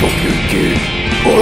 fucking kid. Oh,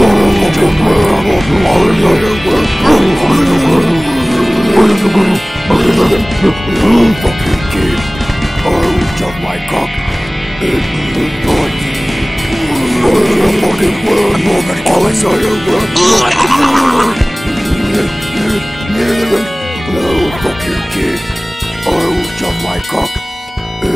fucking 杀人魔我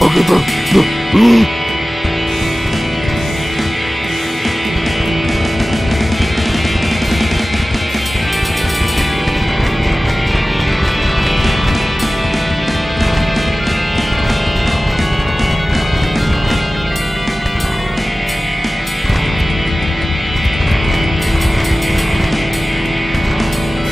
あれだ。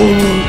Oh,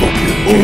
Fucking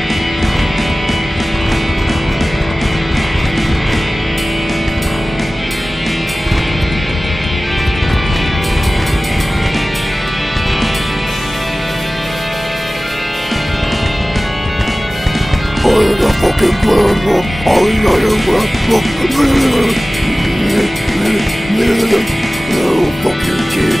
No fucking kid.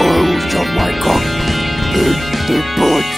I will shove my cock in the butts.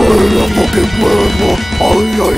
I'm a fucking grandma. I'm not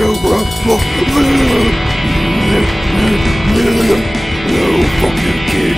fucking kid.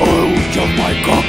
I will shove my cock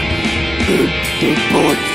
in the butts.